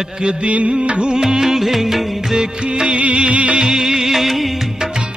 একদিন ঘুম ভেঙে দেখি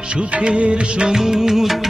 সুখের সমুদ্র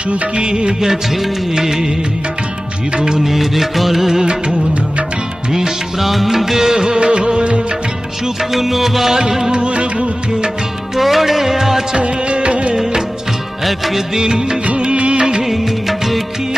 শুকিয়ে গেছে। জীবনের কল্পনা, নিষ্প্রাণ দেহ শুকনো বালুর বুকে পড়ে আছে। একদিন ঘুম ভেঙে দেখি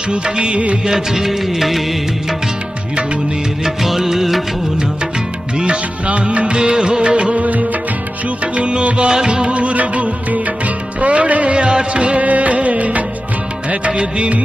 শুকিয়ে গেছে। জীবনের কল্পনা নিষ্প্রাণ দেহ হয়ে শুকনো বালুর বুকে পড়ে আছে। একদিন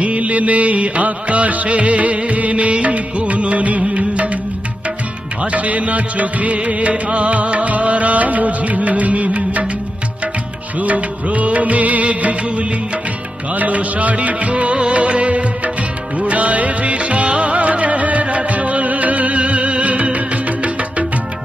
নীল নেই, আকাশে নেই কোনো নীল। ভাসে না চোখে আর আলো ঝিলমিল। শুভ্র মেঘগুলি কালো শাড়ি পরে উড়ায় বিষাদের চল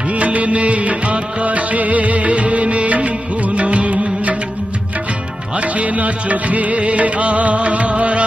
নীল নেই, আকাশে নেই কোনো আছে না চোখে আর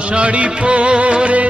শাড়ি পরে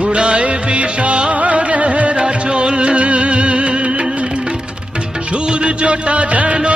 উড়ায় বিষাদের চল সূর্যটা যেন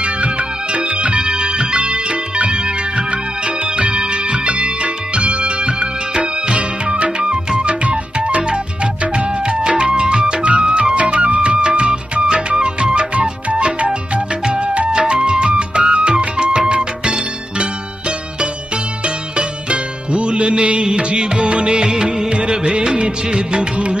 নেই জীবনের, ভেঙেছে দুকুল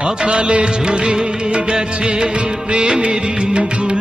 অকালে ঝরে গেছে প্রেমেরই মুকুল।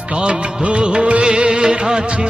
স্তব্ধ হয়ে আছে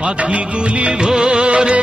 পাখিগুলি ভোরে,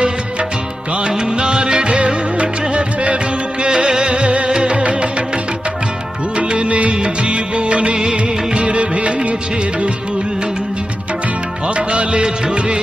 কান্নার ঢেউ ঝরে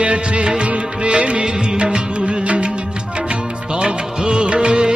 গেছে প্রেমের মুকুল স্তব্ধ হয়ে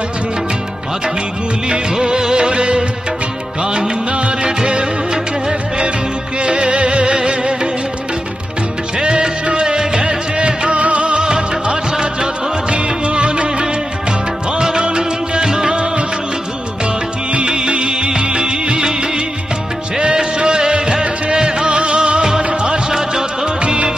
আছে পাখিগুলি ভোরে।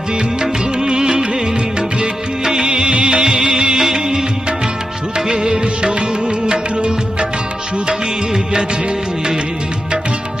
একদিন ঘুম সুখের সমুদ্র শুকিয়ে গেছে।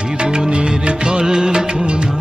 জীবনের কল্পনা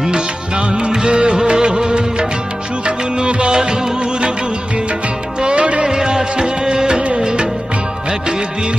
নিষ্প্রাণ দেহ শুকনো বালুর বুকে পড়ে আছে। একদিন